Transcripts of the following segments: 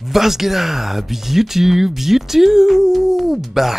Was geht ab? YouTube, YouTube! Na,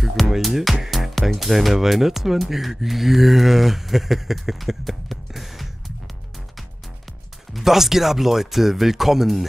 guck mal hier. Ein kleiner Weihnachtsmann. Yeah. Was geht ab, Leute? Willkommen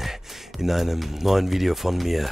in einem neuen Video von mir.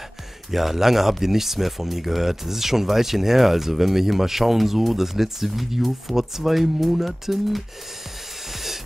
Ja, lange habt ihr nichts mehr von mir gehört. Es ist schon ein Weilchen her, also wenn wir hier mal schauen, so das letzte Video vor zwei Monaten.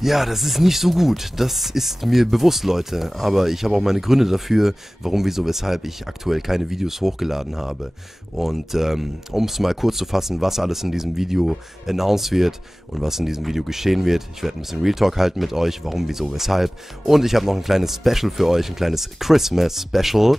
Ja, das ist nicht so gut. Das ist mir bewusst, Leute. Aber ich habe auch meine Gründe dafür, warum, wieso, weshalb ich aktuell keine Videos hochgeladen habe. Und ähm, um es mal kurz zu fassen, was alles in diesem Video announced wird und was in diesem Video geschehen wird. Ich werde ein bisschen Real Talk halten mit euch, warum, wieso, weshalb. Und ich habe noch ein kleines Special für euch, ein kleines Christmas Special.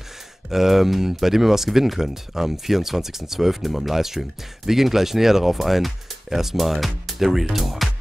Ähm, bei dem ihr was gewinnen könnt am 24.12. in meinem Livestream. Wir gehen gleich näher darauf ein. Erstmal der Real Talk.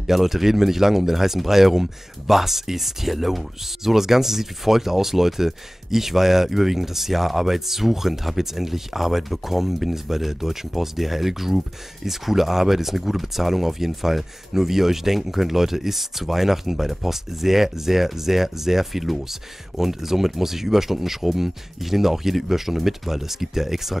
Ja, Leute, reden wir nicht lange um den heißen Brei herum. Was ist hier los? So, das Ganze sieht wie folgt aus, Leute. Ich war ja überwiegend das Jahr arbeitssuchend, habe jetzt endlich Arbeit bekommen, bin jetzt bei der Deutschen Post DHL Group. Ist coole Arbeit, ist eine gute Bezahlung auf jeden Fall. Nur wie ihr euch denken könnt, Leute, ist zu Weihnachten bei der Post sehr, sehr, sehr, sehr viel los. Und somit muss ich Überstunden schrubben. Ich nehme da auch jede Überstunde mit, weil das gibt ja extra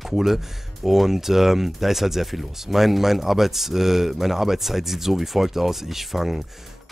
Kohle. Und ähm, da ist halt sehr viel los. Mein, mein Arbeits, äh, meine Arbeitszeit sieht so wie folgt aus. Ich fange,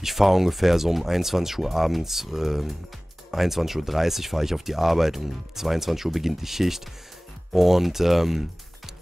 ich fahre ungefähr so um 21 Uhr abends, äh, 21.30 Uhr fahre ich auf die Arbeit, um 22 Uhr beginnt die Schicht. Und ähm,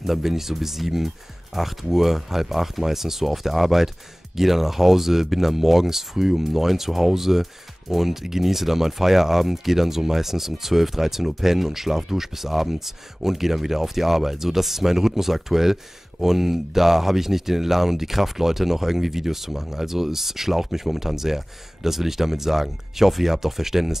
dann bin ich so bis 7, 8 Uhr, halb 8 meistens so auf der Arbeit. Gehe dann nach Hause, bin dann morgens früh um 9 zu Hause und genieße dann meinen Feierabend, gehe dann so meistens um 12, 13 Uhr pennen und schlaf dusch bis abends und gehe dann wieder auf die Arbeit. So, das ist mein Rhythmus aktuell und da habe ich nicht den Elan und die Kraft, Leute, noch irgendwie Videos zu machen. Also es schlaucht mich momentan sehr. Das will ich damit sagen. Ich hoffe, ihr habt auch Verständnis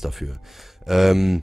dafür. Ähm,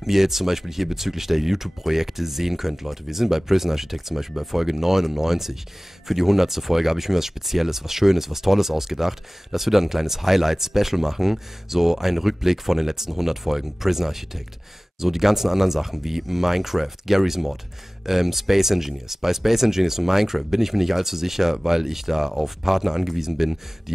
wie ihr jetzt zum Beispiel hier bezüglich der YouTube-Projekte sehen könnt, Leute. Wir sind bei Prison Architect zum Beispiel bei Folge 99. Für die 100. Folge habe ich mir was Spezielles, was Schönes, was Tolles ausgedacht, dass wir dann ein kleines Highlight-Special machen. So ein Rückblick von den letzten 100 Folgen Prison Architect. So die ganzen anderen Sachen wie Minecraft, Gary's Mod, ähm, Space Engineers. Bei Space Engineers und Minecraft bin ich mir nicht allzu sicher, weil ich da auf Partner angewiesen bin, die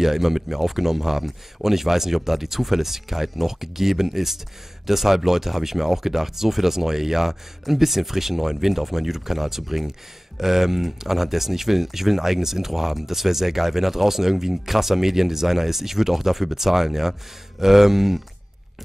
ja immer mit mir aufgenommen haben. Und ich weiß nicht, ob da die Zuverlässigkeit noch gegeben ist. Deshalb, Leute, habe ich mir auch gedacht, so für das neue Jahr ein bisschen frischen neuen Wind auf meinen YouTube-Kanal zu bringen. Ähm, anhand dessen, ich will, ich will ein eigenes Intro haben. Das wäre sehr geil, wenn da draußen irgendwie ein krasser Mediendesigner ist. Ich würde auch dafür bezahlen, ja. Ähm,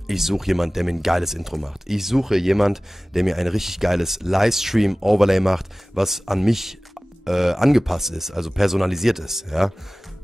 ich suche jemand, der mir ein geiles Intro macht. Ich suche jemand, der mir ein richtig geiles Livestream-Overlay macht, was an mich äh, angepasst ist, also personalisiert ist, ja.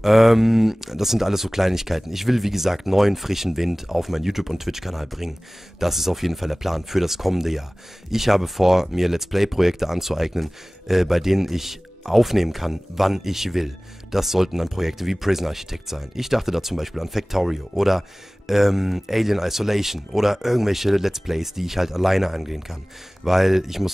Ähm, das sind alles so Kleinigkeiten. Ich will, wie gesagt, neuen, frischen Wind auf meinen YouTube- und Twitch-Kanal bringen. Das ist auf jeden Fall der Plan für das kommende Jahr. Ich habe vor, mir Let's Play-Projekte anzueignen, äh, bei denen ich aufnehmen kann, wann ich will. Das sollten dann Projekte wie Prison Architect sein. Ich dachte da zum Beispiel an Factorio oder ähm, Alien Isolation oder irgendwelche Let's Plays, die ich halt alleine angehen kann. Weil ich muss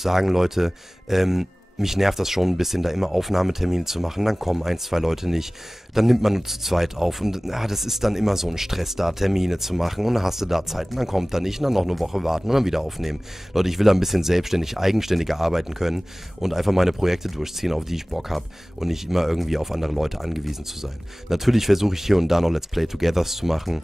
sagen, Leute, ähm, mich nervt das schon ein bisschen, da immer Aufnahmetermine zu machen. Dann kommen ein, zwei Leute nicht. Dann nimmt man nur zu zweit auf. Und ja, das ist dann immer so ein Stress, da Termine zu machen. Und dann hast du da Zeit und dann kommt er nicht. Und dann noch eine Woche warten und dann wieder aufnehmen. Leute, ich will da ein bisschen selbstständig, eigenständiger arbeiten können und einfach meine Projekte durchziehen, auf die ich Bock habe. Und nicht immer irgendwie auf andere Leute angewiesen zu sein. Natürlich versuche ich hier und da noch Let's Play Togethers zu machen.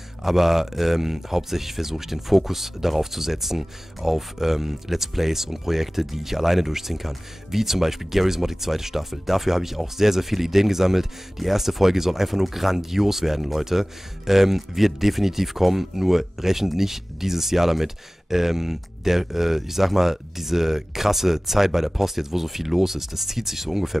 Aber ähm, hauptsächlich versuche ich den Fokus darauf zu setzen, auf ähm, Let's Plays und Projekte, die ich alleine durchziehen kann. Wie zum Beispiel Gary's Mod die zweite Staffel. Dafür habe ich auch sehr, sehr viele Ideen gesammelt. Die erste Folge soll einfach nur grandios werden, Leute. Ähm, wird definitiv kommen, nur rechnet nicht dieses Jahr damit. Ähm, der, äh, ich sag mal, diese krasse Zeit bei der Post jetzt, wo so viel los ist, das zieht sich so ungefähr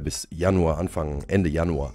bis Januar, Anfang, Ende Januar.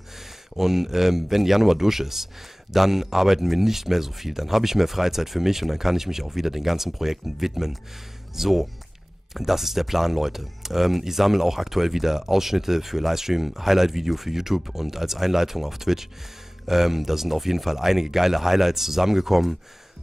Und ähm, wenn Januar durch ist, dann arbeiten wir nicht mehr so viel. Dann habe ich mehr Freizeit für mich und dann kann ich mich auch wieder den ganzen Projekten widmen. So, das ist der Plan, Leute. Ähm, ich sammle auch aktuell wieder Ausschnitte für Livestream, Highlight-Video für YouTube und als Einleitung auf Twitch. Ähm, da sind auf jeden Fall einige geile Highlights zusammengekommen.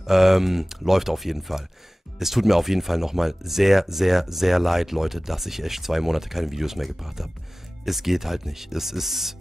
Ähm, läuft auf jeden Fall. Es tut mir auf jeden Fall nochmal sehr, sehr, sehr leid, Leute, dass ich echt zwei Monate keine Videos mehr gebracht habe. Es geht halt nicht. Es ist,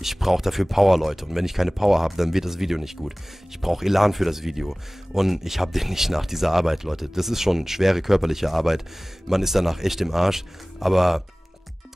ich brauche dafür Power, Leute. Und wenn ich keine Power habe, dann wird das Video nicht gut. Ich brauche Elan für das Video. Und ich habe den nicht nach dieser Arbeit, Leute. Das ist schon schwere körperliche Arbeit. Man ist danach echt im Arsch. Aber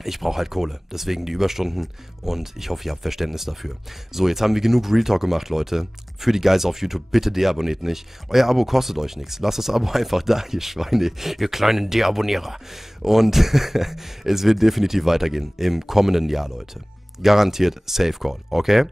ich brauche halt Kohle. Deswegen die Überstunden und ich hoffe, ihr habt Verständnis dafür. So, jetzt haben wir genug Real Talk gemacht, Leute. Für die Guys auf YouTube, bitte deabonniert nicht. Euer Abo kostet euch nichts. Lasst das Abo einfach da, ihr Schweine, ihr kleinen Deabonnierer. Und es wird definitiv weitergehen im kommenden Jahr, Leute. Garantiert Safe Call, okay?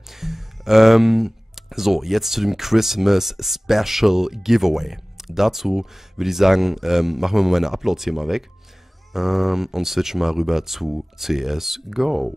Ähm, so, jetzt zu dem Christmas Special Giveaway. Dazu würde ich sagen, ähm, machen wir mal meine Uploads hier mal weg. Ähm, und switchen mal rüber zu CSGO.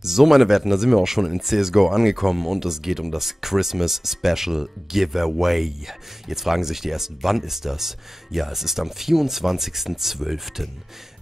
So, meine Werten, da sind wir auch schon in CSGO angekommen und es geht um das Christmas Special Giveaway. Jetzt fragen sich die ersten, wann ist das? Ja, es ist am 24.12.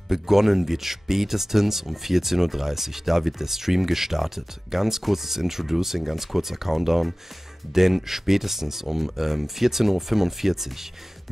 Begonnen wird spätestens um 14.30 Uhr. Da wird der Stream gestartet. Ganz kurzes Introducing, ganz kurzer Countdown. Denn spätestens um ähm, 14.45 Uhr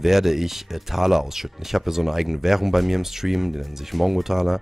werde ich äh, Taler ausschütten. Ich habe ja so eine eigene Währung bei mir im Stream, die nennt sich Mongo Taler.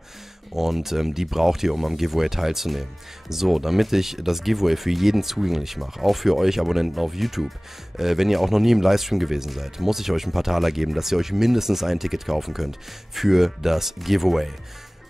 Und ähm, die braucht ihr, um am Giveaway teilzunehmen. So, damit ich das Giveaway für jeden zugänglich mache, auch für euch Abonnenten auf YouTube, äh, wenn ihr auch noch nie im Livestream gewesen seid, muss ich euch ein paar Taler geben, dass ihr euch mindestens ein Ticket kaufen könnt für das Giveaway.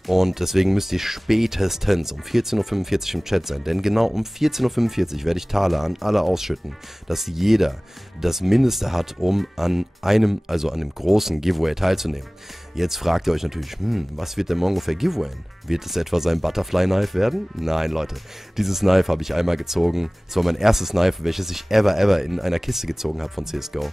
Und deswegen müsst ihr spätestens um 14.45 Uhr im Chat sein. Denn genau um 14.45 Uhr werde ich Taler an alle ausschütten, dass jeder das Mindeste hat, um an einem, also an einem großen Giveaway teilzunehmen. Jetzt fragt ihr euch natürlich, hm, was wird der Mongo Giveaway? Wird es etwa sein Butterfly Knife werden? Nein, Leute. Dieses Knife habe ich einmal gezogen. Es war mein erstes Knife, welches ich ever, ever in einer Kiste gezogen habe von CSGO.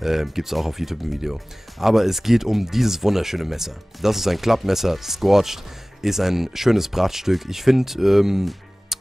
Äh, Gibt es auch auf YouTube ein Video. Aber es geht um dieses wunderschöne Messer. Das ist ein Klappmesser, Scorched, ist ein schönes Bratstück. Ich finde, ähm,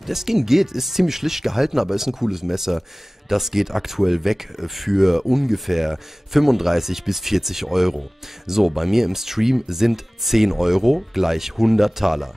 der Skin geht, ist ziemlich schlicht gehalten, aber ist ein cooles Messer. Das geht aktuell weg für ungefähr 35 bis 40 Euro. So, bei mir im Stream sind 10 Euro gleich 100 Taler.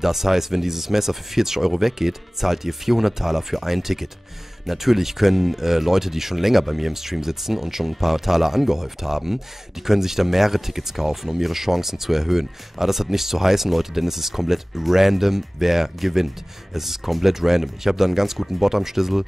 Das heißt, wenn dieses Messer für 40 Euro weggeht, zahlt ihr 400 Taler für ein Ticket. Natürlich können äh, Leute, die schon länger bei mir im Stream sitzen und schon ein paar Taler angehäuft haben, die können sich dann mehrere Tickets kaufen, um ihre Chancen zu erhöhen. Aber das hat nichts zu heißen, Leute, denn es ist komplett random, wer gewinnt. Es ist komplett random. Ich habe da einen ganz guten Bot am Stissel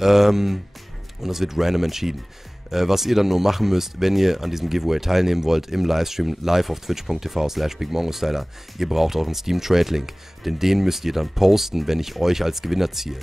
ähm, und das wird random entschieden. Äh, was ihr dann nur machen müsst, wenn ihr an diesem Giveaway teilnehmen wollt, im Livestream live auf twitch.tv slash bigmongostyler, ihr braucht auch einen Steam Trade Link, denn den müsst ihr dann posten, wenn ich euch als Gewinner ziehe.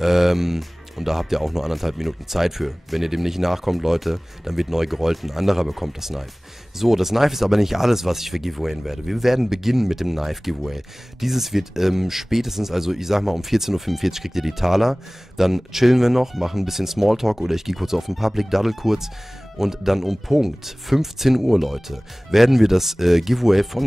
Ähm, und da habt ihr auch nur anderthalb Minuten Zeit für. Wenn ihr dem nicht nachkommt, Leute, dann wird neu gerollt. Ein anderer bekommt das Knife. So, das Knife ist aber nicht alles, was ich für Giveawayen werde. Wir werden beginnen mit dem Knife Giveaway. Dieses wird ähm, spätestens, also ich sag mal um 14.45 Uhr kriegt ihr die Taler. Dann chillen wir noch, machen ein bisschen Smalltalk oder ich gehe kurz auf den Public, daddel kurz. Und dann um Punkt 15 Uhr, Leute, werden wir das äh, Giveaway von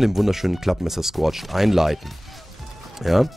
dem wunderschönen Klappmesser Scorched einleiten. Ja,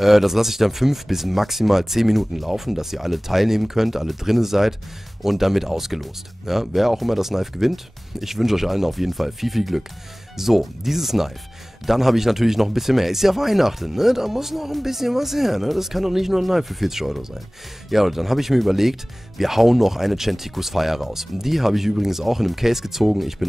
das lasse ich dann 5 bis maximal 10 Minuten laufen, dass ihr alle teilnehmen könnt, alle drinne seid und damit ausgelost. Ja, wer auch immer das Knife gewinnt, ich wünsche euch allen auf jeden Fall viel, viel Glück. So, dieses Knife. Dann habe ich natürlich noch ein bisschen mehr. Ist ja Weihnachten, ne? Da muss noch ein bisschen was her, ne? Das kann doch nicht nur ein Knife für 40 Euro sein. Ja, und dann habe ich mir überlegt, wir hauen noch eine Centicus Fire raus. Die habe ich übrigens auch in einem Case gezogen. Ich bin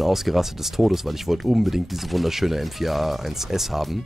ausgerastet des Todes, weil ich wollte unbedingt diese wunderschöne M4A1S haben.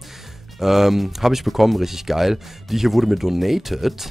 Ähm, Habe ich bekommen, richtig geil. Die hier wurde mir donated.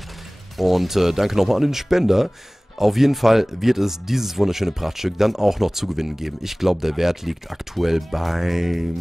Und äh, danke nochmal an den Spender. Auf jeden Fall wird es dieses wunderschöne Prachtstück dann auch noch zu gewinnen geben. Ich glaube, der Wert liegt aktuell bei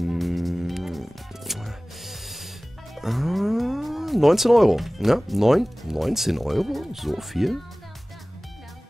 äh, 19 Euro. Ja, 9, 19 Euro? So viel?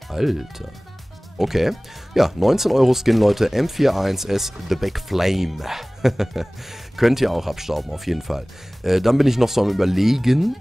Alter. Okay. Ja, 19 Euro Skin, Leute. M41S The Big Flame. Könnt ihr auch abstauben, auf jeden Fall. Äh, dann bin ich noch so am überlegen.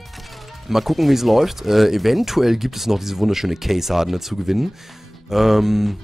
Mal gucken, wie es läuft. Äh, eventuell gibt es noch diese wunderschöne Case-Hardene zu gewinnen. Ähm,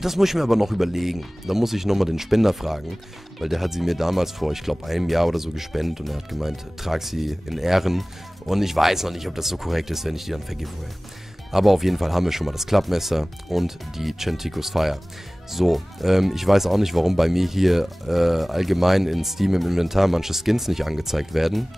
das muss ich mir aber noch überlegen. Da muss ich nochmal den Spender fragen. Weil der hat sie mir damals vor, ich glaube, einem Jahr oder so gespendet. Und er hat gemeint, trag sie in Ehren. Und ich weiß noch nicht, ob das so korrekt ist, wenn ich die dann vergebe. Aber auf jeden Fall haben wir schon mal das Klappmesser und die Centicus Fire. So, ähm, ich weiß auch nicht, warum bei mir hier äh, allgemein in Steam im Inventar manche Skins nicht angezeigt werden.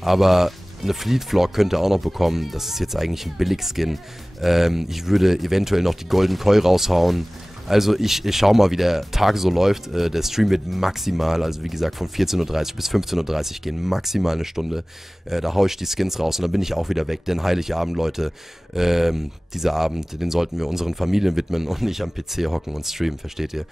Aber eine Fleet Flock könnte auch noch bekommen. Das ist jetzt eigentlich ein Billig-Skin. Ähm, ich würde eventuell noch die Golden Koi raushauen. Also ich, ich schau mal, wie der Tag so läuft. Äh, der Stream wird maximal, also wie gesagt, von 14.30 Uhr bis 15.30 Uhr gehen. Maximal eine Stunde. Äh, da haue ich die Skins raus und dann bin ich auch wieder weg. Denn Heiligabend, Leute, ähm, dieser Abend, den sollten wir unseren Familien widmen und nicht am PC hocken und streamen, versteht ihr?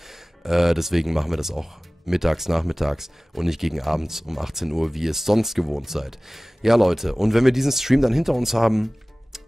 Äh, deswegen machen wir das auch mittags, nachmittags und nicht gegen abends um 18 Uhr, wie ihr es sonst gewohnt seid. Ja, Leute, und wenn wir diesen Stream dann hinter uns haben,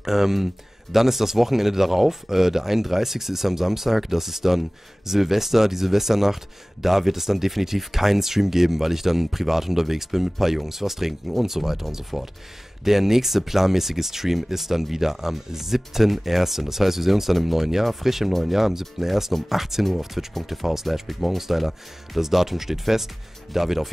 ähm, dann ist das Wochenende darauf, äh, der 31. ist am Samstag, das ist dann Silvester, die Silvesternacht. Da wird es dann definitiv keinen Stream geben, weil ich dann privat unterwegs bin mit ein paar Jungs, was trinken und so weiter und so fort. Der nächste planmäßige Stream ist dann wieder am 7.1. Das heißt, wir sehen uns dann im neuen Jahr, frisch im neuen Jahr, am 7.1. um 18 Uhr auf twitch.tv slash bigmongostyler. Das Datum steht fest. Da wird auf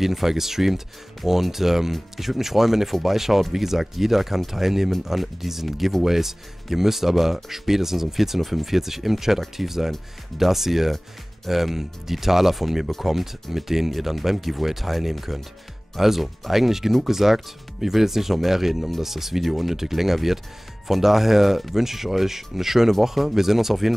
jeden Fall gestreamt. Und ähm, ich würde mich freuen, wenn ihr vorbeischaut. Wie gesagt, jeder kann teilnehmen an diesen Giveaways. Ihr müsst aber spätestens um 14.45 Uhr im Chat aktiv sein, dass ihr ähm, die Taler von mir bekommt, mit denen ihr dann beim Giveaway teilnehmen könnt. Also, eigentlich genug gesagt. Ich will jetzt nicht noch mehr reden, um dass das Video unnötig länger wird. Von daher wünsche ich euch eine schöne Woche. Wir sehen uns auf jeden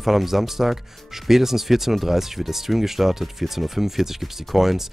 Fall am Samstag. Spätestens 14.30 Uhr wird der Stream gestartet. 14.45 Uhr gibt es die Coins.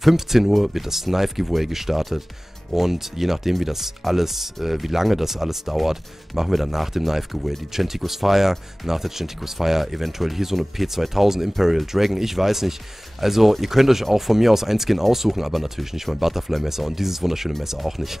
15 Uhr wird das Knife Giveaway gestartet. Und je nachdem, wie das alles, äh, wie lange das alles dauert, machen wir dann nach dem Knife Giveaway die Genticus Fire, nach der Genticus Fire eventuell hier so eine P2000 Imperial Dragon, ich weiß nicht. Also ihr könnt euch auch von mir aus ein Skin aussuchen, aber natürlich nicht mein Butterfly Messer und dieses wunderschöne Messer auch nicht.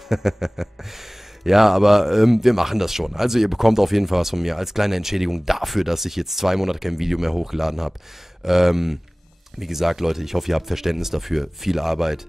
ja, aber ähm, wir machen das schon. Also ihr bekommt auf jeden Fall was von mir als kleine Entschädigung dafür, dass ich jetzt zwei Monate kein Video mehr hochgeladen habe. Ähm, wie gesagt, Leute, ich hoffe, ihr habt Verständnis dafür. Viel Arbeit.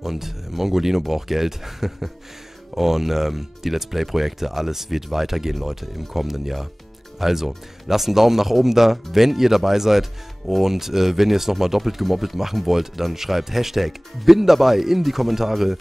Und Mongolino braucht Geld. und ähm, die Let's Play-Projekte, alles wird weitergehen, Leute, im kommenden Jahr. Also, lasst einen Daumen nach oben da, wenn ihr dabei seid. Und äh, wenn ihr es nochmal doppelt gemoppelt machen wollt, dann schreibt Hashtag bin dabei in die Kommentare.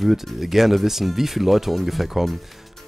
Würde gerne wissen, wie viele Leute ungefähr kommen.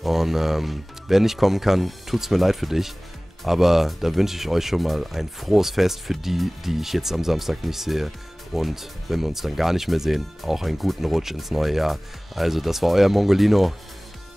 Und ähm, wer nicht kommen kann, tut es mir leid für dich. Aber da wünsche ich euch schon mal ein frohes Fest für die, die ich jetzt am Samstag nicht sehe. Und wenn wir uns dann gar nicht mehr sehen, auch einen guten Rutsch ins neue Jahr. Also, das war euer Mongolino.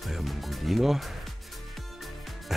Euer Mongolino?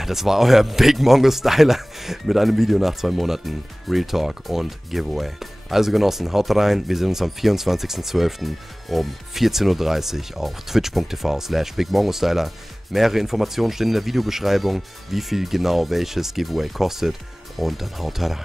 Das war euer Big Mongo Styler mit einem Video nach zwei Monaten Real Talk und Giveaway. Also Genossen, haut rein. Wir sehen uns am 24.12. um 14.30 Uhr auf twitch.tv slash bigmongostyler. Mehrere Informationen stehen in der Videobeschreibung, wie viel genau welches Giveaway kostet. Und dann haut rein.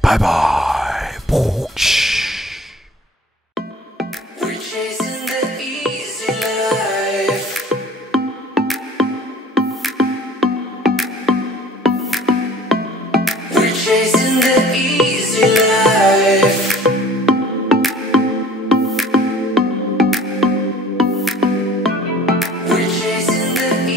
Bye bye.